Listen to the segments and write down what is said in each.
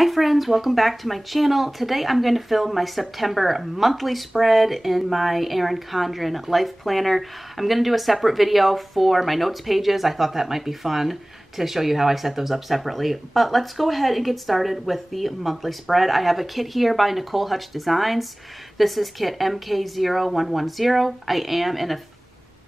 Hi friends, welcome back to my channel. Today I'm going to film my September monthly spread in my Erin Condren Life Planner. I'm going to do a separate video for my notes pages. I thought that might be fun to show you how I set those up separately. But let's go ahead and get started with the monthly spread. I have a kit here by Nicole Hutch Designs. This is kit MK0110. I am in a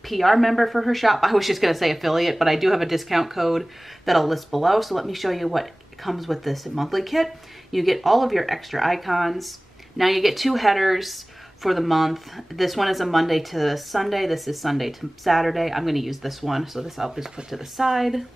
PR member for her shop. I was just going to say affiliate, but I do have a discount code that I'll list below. So let me show you what comes with this monthly kit. You get all of your extra icons. Now you get two headers for the month. This one is a Monday to Sunday. This is Sunday to Saturday. I'm going to use this one. So this I'll just put to the side.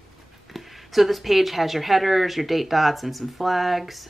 So this page has your headers, your date dots, and some flags.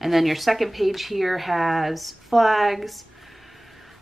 And then your second page here has flags,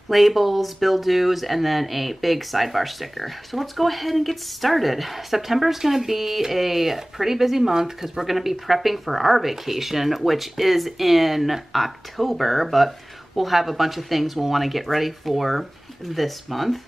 labels, bill dues, and then a big sidebar sticker. So let's go ahead and get started. September is going to be a pretty busy month because we're going to be prepping for our vacation, which is in October, but we'll have a bunch of things we'll want to get ready for this month.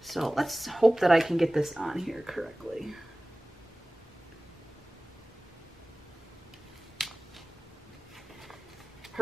So let's hope that I can get this on here correctly.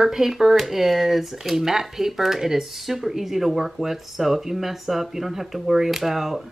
Her paper is a matte paper. It is super easy to work with. So if you mess up, you don't have to worry about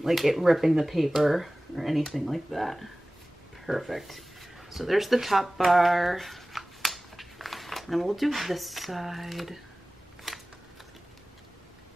like it ripping the paper or anything like that. Perfect. So there's the top bar. And we'll do this side.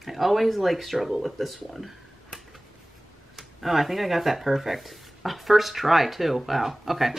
I always like struggle with this one. Oh, I think I got that perfect. First try too. Wow. Okay.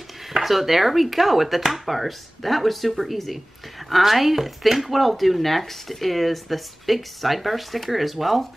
So there we go with the top bars. That was super easy. I think what I'll do next is this big sidebar sticker as well.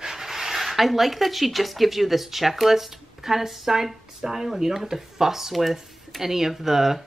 I like that she just gives you this checklist kind of side style and you don't have to fuss with any of the,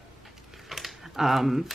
um,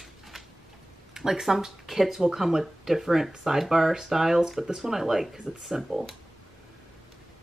like some kits will come with different sidebar styles, but this one I like because it's simple.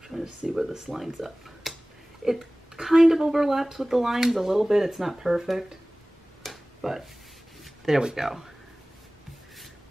I'm trying to see where this lines up. It kind of overlaps with the lines a little bit. It's not perfect, but there we go.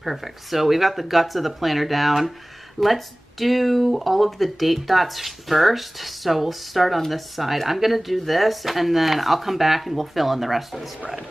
Perfect. So we've got the guts of the planner down. Let's do all of the date dots first. So we'll start on this side. I'm going to do this and then I'll come back and we'll fill in the rest of the spread.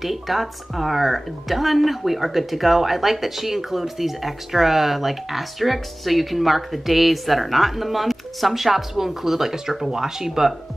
Date dots are done. We are good to go. I like that she includes these extra like asterisks so you can mark the days that are not in the month. Some shops will include like a strip of washi, but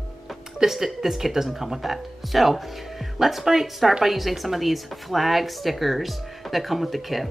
this, this kit doesn't come with that. So let's by, start by using some of these flag stickers that come with the kit.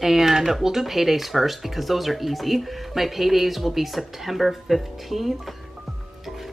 And we'll do paydays first because those are easy. My paydays will be September 15th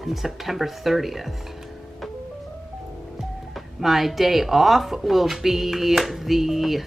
and September 30th. My day off will be the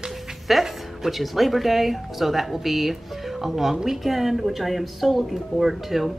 5th, which is Labor Day. So that will be a long weekend, which I am so looking forward to.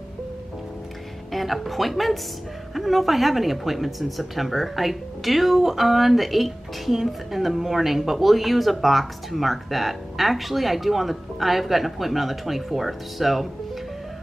And appointments, I don't know if I have any appointments in September. I do on the 18th in the morning, but we'll use a box to mark that. Actually, I do on the, I've got an appointment on the 24th, so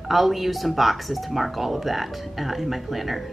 I'll use some boxes to mark all of that uh, in my planner.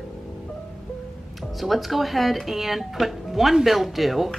So let's go ahead and put one bill due.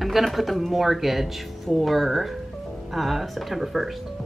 I'm gonna put the mortgage for uh, September 1st.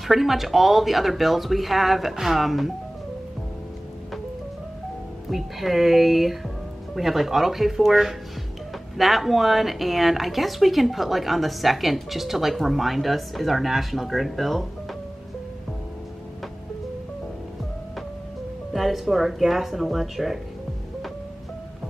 Pretty much all the other bills we have, um, we pay, we have like auto pay for that one and I guess we can put like on the second just to like remind us is our national grid bill. That is for our gas and electric.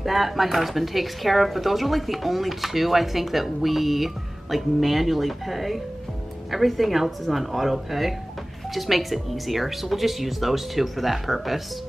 That my husband takes care of, but those are like the only two I think that we like manually pay. Everything else is on auto pay. Just makes it easier. So we'll just use those two for that purpose.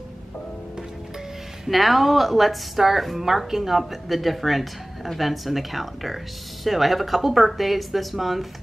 Now let's start marking up the different events in the calendar. So I have a couple birthdays this month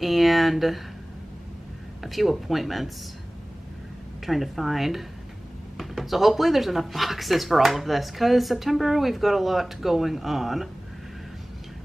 and a few appointments I'm trying to find. So hopefully there's enough boxes for all of this because September we've got a lot going on.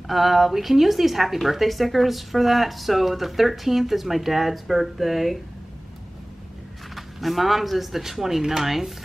Uh, we can use these happy birthday stickers for that. So the 13th is my dad's birthday. My mom's is the 29th.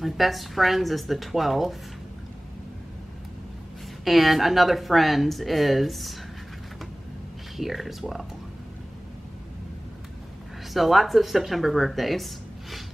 My best friend's is the 12th. And another friend's is here as well. So lots of September birthdays.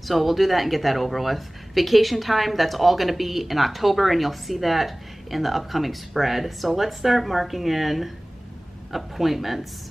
So we'll do that and get that over with. Vacation time, that's all gonna be in October and you'll see that in the upcoming spread. So let's start marking in appointments.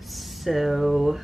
So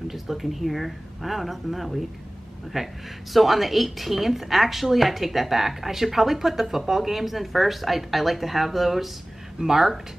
I'm just looking here. Wow, nothing that week. Okay, so on the 18th, actually, I take that back. I should probably put the football games in first. I, I like to have those marked.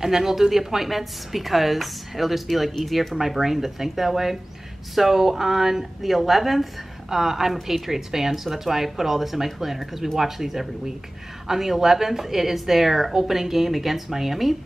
And then we'll do the appointments because it'll just be like easier for my brain to think that way. So on the 11th, uh, I'm a Patriots fan, so that's why I put all this in my planner because we watch these every week. On the 11th, it is their opening game against Miami.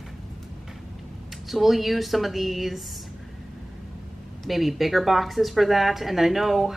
So we'll use some of these maybe bigger boxes for that. And I know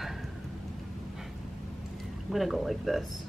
I'm gonna go like this.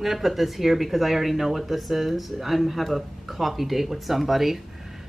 I'm gonna put this here because I already know what this is. I have a coffee date with somebody.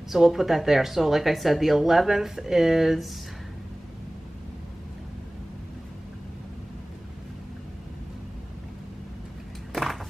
So we'll put that there. So like I said, the 11th is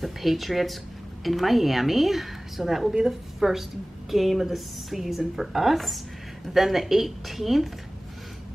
the Patriots in Miami. So that will be the first game of the season for us. Then the 18th,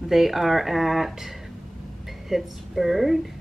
they are at Pittsburgh.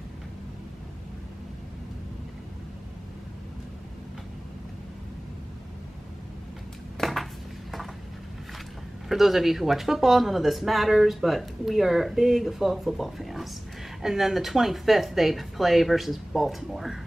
For those of you who watch football, none of this matters, but we are big fall football fans. And then the 25th, they play versus Baltimore.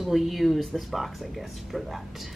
So we'll use this box, I guess, for that.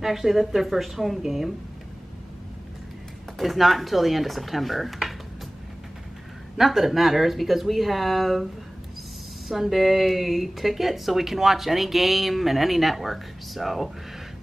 Actually, that's their first home game. Is not until the end of September. Not that it matters because we have Sunday tickets so we can watch any game and any network. So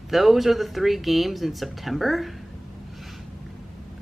those are the three games in September.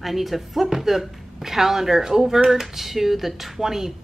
I need to flip the calendar over to the 20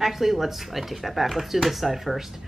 Actually, let's, I take that back. Let's do this side first.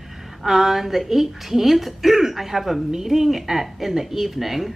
On the 18th, I have a meeting at in the evening.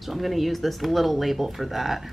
So I'm gonna use this little label for that.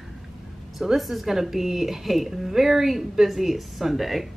So this is gonna be a very busy Sunday.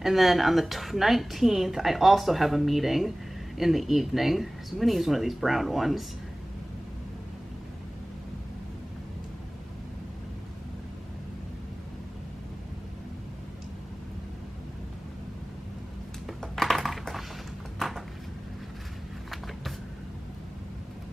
And then on the 19th, I also have a meeting in the evening. So I'm to use one of these brown ones.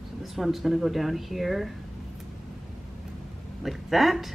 So this one's going to go down here like that.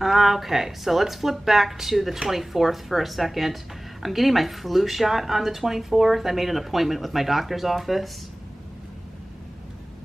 Ah, okay, so let's flip back to the 24th for a second. I'm getting my flu shot on the 24th. I made an appointment with my doctor's office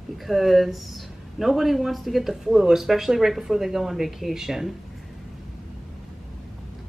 because nobody wants to get the flu, especially right before they go on vacation.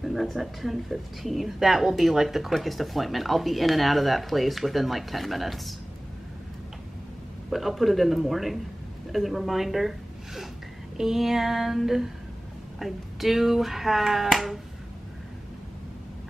And that's at 10:15. That will be like the quickest appointment. I'll be in and out of that place within like 10 minutes. But I'll put it in the morning as a reminder. And I do have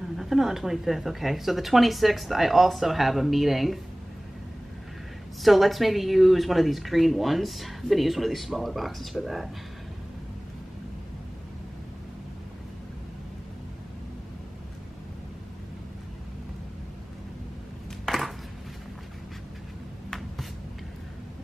Oh, nothing on the 25th. Okay, so the 26th, I also have a meeting. So let's maybe use one of these green ones. I'm gonna use one of these smaller boxes for that.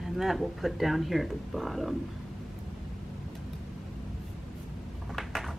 And that we'll put down here at the bottom.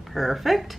Perfect.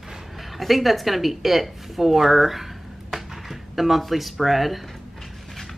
I think that's gonna be it for the monthly spread.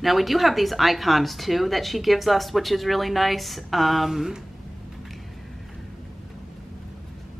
Now we do have these icons too that she gives us, which is really nice. Um,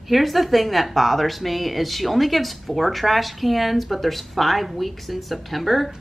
here's the thing that bothers me is she only gives four trash cans, but there's five weeks in September.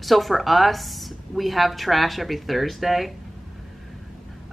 So for us, we have trash every Thursday.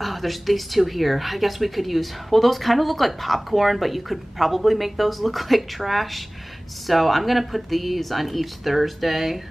Oh, there's these two here. I guess we could use, well, those kind of look like popcorn, but you could probably make those look like trash. So I'm gonna put these on each Thursday.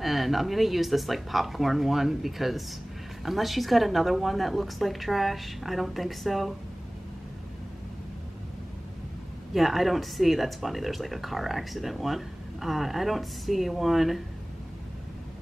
And I'm gonna use this like popcorn one because unless she's got another one that looks like trash, I don't think so. Yeah, I don't see, that's funny, there's like a car accident one. Uh, I don't see one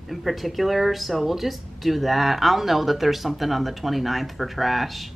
in particular, so we'll just do that. I'll know that there's something on the 29th for trash.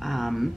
Um,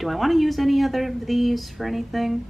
do I want to use any other of these for anything?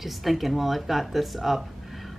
Just thinking while I've got this up.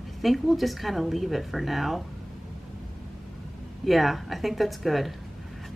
I think we'll just kind of leave it for now. Yeah, I think that's good.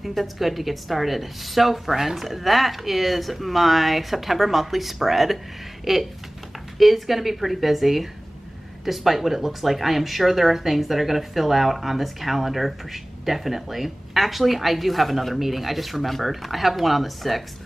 I think that's good to get started. So friends, that is my September monthly spread. It is gonna be pretty busy despite what it looks like. I am sure there are things that are gonna fill out on this calendar for definitely. Actually, I do have another meeting. I just remembered. I have one on the 6th.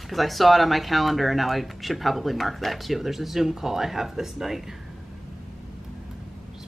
Because I saw it on my calendar and now I should probably mark that too. There's a Zoom call I have this night.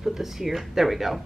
Put this here. There we go.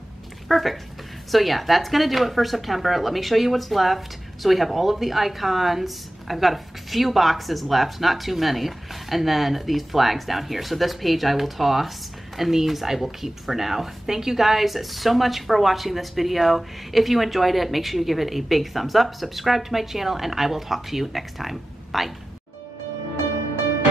Perfect. So yeah, that's gonna do it for September. Let me show you what's left. So we have all of the icons. I've got a few boxes left, not too many. And then these flags down here. So this page I will toss and these I will keep for now. Thank you guys so much for watching this video. If you enjoyed it, make sure you give it a big thumbs up, subscribe to my channel, and I will talk to you next time. Bye.